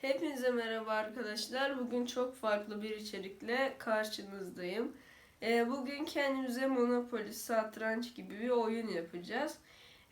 Hepinize merhaba arkadaşlar. Bugün çok farklı bir içerikle karşınızdayım. Ee, bugün kendimize Monopoly, satranç gibi bir oyun yapacağız.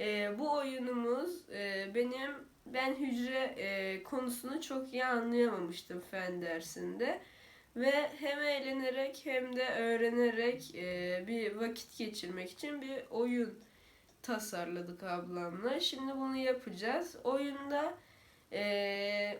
Ee, bu oyunumuz e, benim ben hücre e, konusunu çok iyi anlayamamıştım fen dersinde ve hem eğlenerek hem de öğrenerek e, bir vakit geçirmek için bir oyun tasarladık ablamla. Şimdi bunu yapacağız. Oyunda e,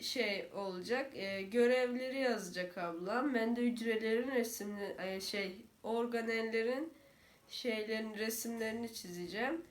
şey olacak. e, görevleri yazacak ablam. Ben de hücrelerin resimli e, şey organellerin şeylerin resimlerini çizeceğim.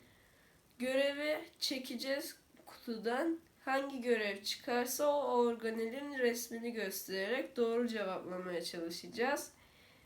Görevi çekeceğiz kutudan. Hangi görev çıkarsa o organelin resmini göstererek doğru cevaplamaya çalışacağız.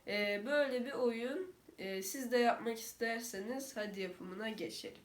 E, böyle bir oyun. E, siz de yapmak isterseniz hadi yapımına geçelim.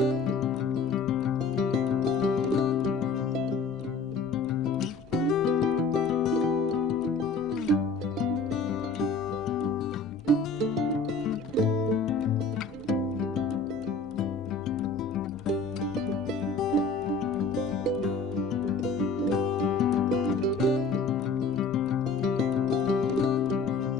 you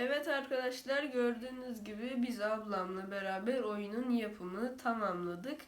Evet arkadaşlar gördüğünüz gibi biz ablamla beraber oyunun yapımını tamamladık.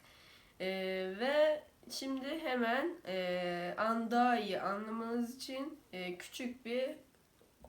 Ee, ve şimdi hemen e, an daha iyi anlamanız için e, küçük bir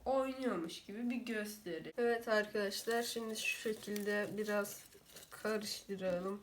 oynuyormuş gibi bir gösteri. Evet arkadaşlar şimdi şu şekilde biraz karıştıralım.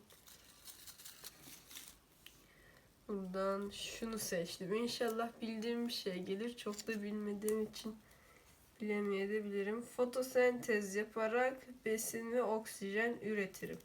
Buradan şunu seçtim. İnşallah bildiğim bir şey gelir. Çok da bilmediğim için bilemeyebilirim. Fotosentez yaparak besin ve oksijen üretirim.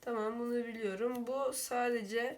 Tamam bunu biliyorum. Bu sadece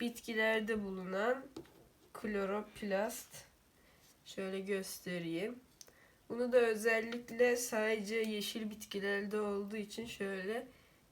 bitkilerde bulunan kloroplast. Şöyle göstereyim. Bunu da özellikle sadece yeşil bitkilerde olduğu için şöyle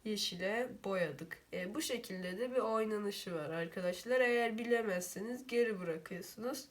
yeşile boyadık. E, bu şekilde de bir oynanışı var arkadaşlar. Eğer bilemezseniz geri bırakıyorsunuz.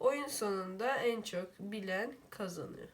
Oyun sonunda en çok bilen kazanıyor.